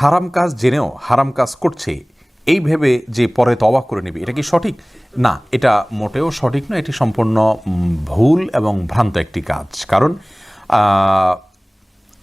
হারাম কাজ জেনেও হারাম কাজ করছে, এই ভেবে যে পরে তওবা করে নেবে, এটা কি সঠিক? না, এটা মোটেও সঠিক নয়, এটি সম্পূর্ণ ভুল এবং ভ্রান্ত একটি কাজ। কারণ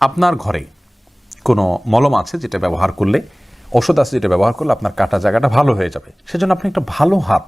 আপনার ঘরে কোনো মলম আছে যেটা ব্যবহার করলে, ওষুধ আছে যেটা ব্যবহার করলে আপনার কাটা জায়গাটা ভালো হয়ে যাবে। সেজন্য আপনি একটা ভালো হাত,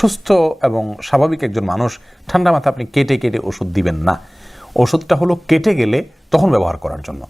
সুস্থ এবং স্বাভাবিক একজন মানুষ, ঠান্ডা মাথা আপনি কেটে কেটে ওষুধ দিবেন না। ওষুধটা হলো কেটে গেলে তখন ব্যবহার করার জন্য।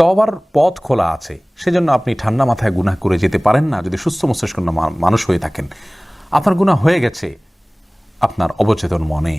তবার পথ খোলা আছে। সেজন্য আপনি ঠান্ডা মাথায় গুনাহ করে যেতে পারেন না, যদি সুস্থ মস্তিষ্ক মানুষ হয়ে থাকেন। আপনার গুনাহ হয়ে গেছে, আপনার অবচেতন মনে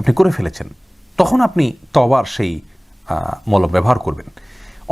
আপনি করে ফেলেছেন। তখন আপনি তবার সেই মলম ব্যবহার করবেন।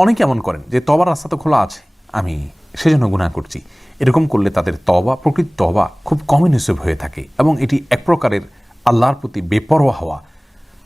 অনেকে এমন করেন যে, তবার রাস্তা তো খোলা আছে, আমি সেজন্য গুনাহ করছি। এরকম করলে তাদের তবা প্রকৃত তবা খুব কমিউনিসিভ হয়ে থাকে এবং এটি এক প্রকারের আল্লাহর প্রতি বেপরোয়া হওয়া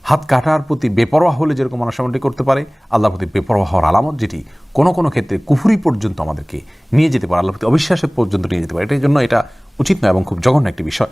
হাত কাটার প্রতি বেপরোয়া হলে যেরকম মানুষ এমনটি করতে পারে আল্লাহ প্রতি বেপরোয়া হওয়ার আলামত যেটি কোনো কোনো ক্ষেত্রে কুফুরি পর্যন্ত আমাদেরকে নিয়ে যেতে পারে আল্লাহ প্রতি অবিশ্বাসের পর্যন্ত নিয়ে যেতে পারে। এটার জন্য এটা উচিত নয় এবং খুব জঘন্য একটি বিষয়।